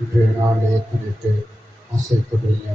இன்றைய நாளை குறித்து ஆசைப்படுறீங்க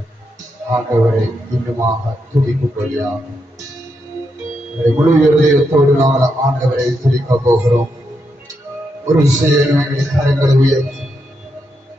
ஆண்டவரை இன்னுமாக துதிக்கும்படியாக உங்களை முழு இருதயத்தோடு நாங்கள் ஆண்டவரை துதிக்க போகிறோம். ஒரு விஷயம் எங்களை கரங்களை உயர்த்தி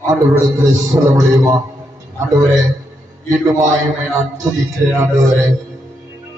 ஆண்டவரிடத்தில் சொல்ல முடியுமா? ஆண்டவரே இன்னுமாய் உண்மை நான் துதிக்கிறேன் ஆண்டவரே.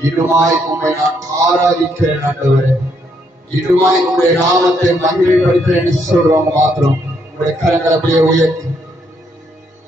இன்னுமாய் உண்மை நான் ஆராதிக்கிறேன் ஆண்டவரே. இன்னுமாய் உங்களுடைய நாமத்தை மகிழ்ப்படுத்துறேன்னு சொல்றவங்க மாத்திரம். உங்களுடைய கரங்களை அப்படியே உயர்த்தி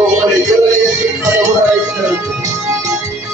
ஓ உங்களை இருதயத்தில் கடவுளாயிருக்கிறார்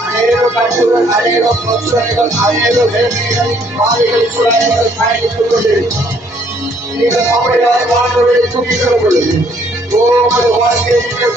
அநேக கட்டுகள் அநேக பிரச்சனைகள் அநேக வேதனைகள் பாதைகள் சுழல்கள் பயணித்துக் கொண்டிருக்கிறார் நீங்கள் அப்படியாக வாழ்வதை துணிக்கிற பொழுது வாழ்க்கையை நீங்கள்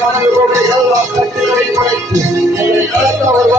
எல்லா கட்டுகளை குறைத்து உங்களை நடத்த அவர்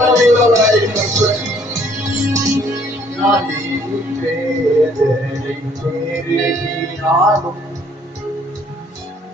நான்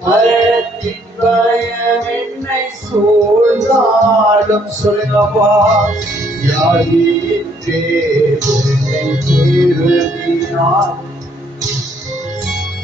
மரணத்தின் பயம் என்னை சூழ்ந்தாலும் சொல்லுங்கப்பா. யாரின் வேதனை பெருகினாலும்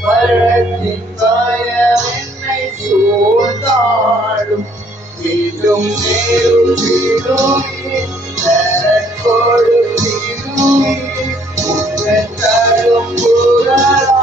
மரணத்தின் பயம் என்னை சூழ்ந்தாலும் மீண்டும் மேலும் தீரும் தரும் புகழா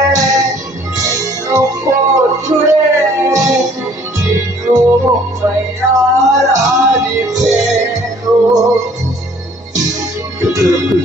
मेरो भैया राज मेरो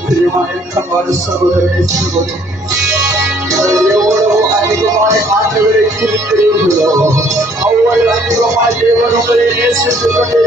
ప్రియమైన వారు సహోదరుని సహోదరు ఎవరో అధికమైన మాటలు ತಿಳಿದಿರುವುದೋ ಅವುಗಳು ಅಧಿಕമായ ದೇವರುಗಳೇ ನೇಸಿಸಿಕೊಂಡೇ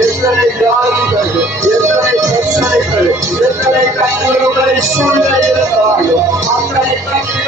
ಎತ್ತನೆ ಗಾಳಿಗಳು ಎತ್ತನೆ ದರ್ಶನಗಳು ಎತ್ತನೆ ಕಣ್ಣುಗಳು ಸುಳ್ಳ ಇರುತ್ತಾಳು ಅಕ್ಕನೆ ಕಣ್ಣು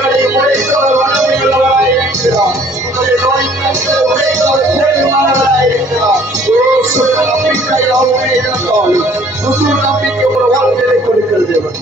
நம்பிக்கை இருந்தாலும் புது நம்பிக்கை உங்கள் வாழ்க்கையை கொடுக்கிற தேவன்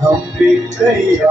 நம்பிக்கையாகுமே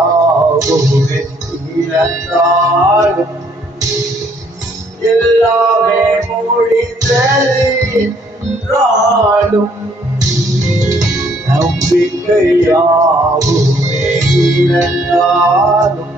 இழந்தாலும் எல்லாமே முடிந்தது என்றாலும் நம்பிக்கையாகுமே இழந்தாலும்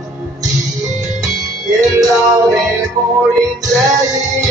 எல்லாமே முடிந்தது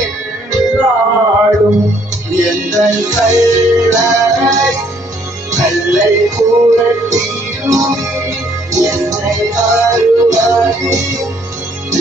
எந்த கைகளை கல்லை கூறத்தீருமே என்னை அருளாதி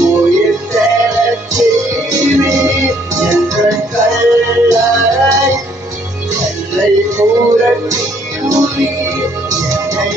உயிர் தேடச் என்ற கல்லறை கல்லை கூறத்தீருமே என்னை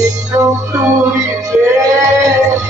இன்னும் துடிப்பேன்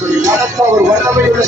போற்றுவேன் நடத்த ஒரு வல்லமையுள்ள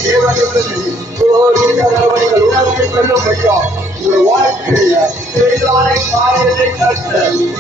உங்கள் வாழ்க்கையில காரியத்தை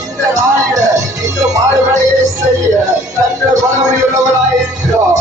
இந்த நாளில இந்த மாறுபடையை செய்ய தந்த வல்லமையுள்ளவராய் இருக்கிறார்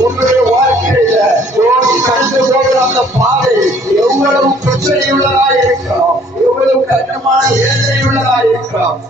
உங்களுடைய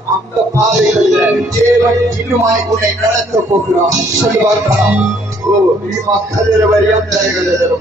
அந்த பாதைகளில் தேவன் இன்னுமாய் உன்னை நடத்த போகிறார். சொல்லி பார்க்கலாம். ஓ நீ மக்கள் வரியம் தருகிறது